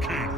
Join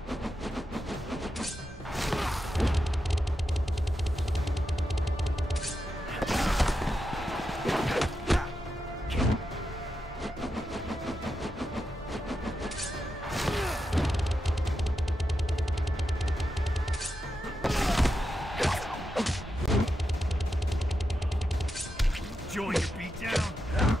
Enjoy your beatdown.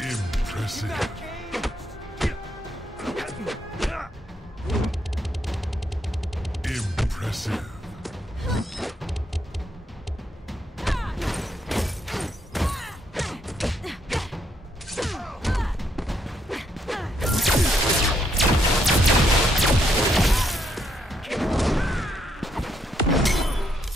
Impressive.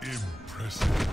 Impressive.